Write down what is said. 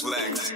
Flex.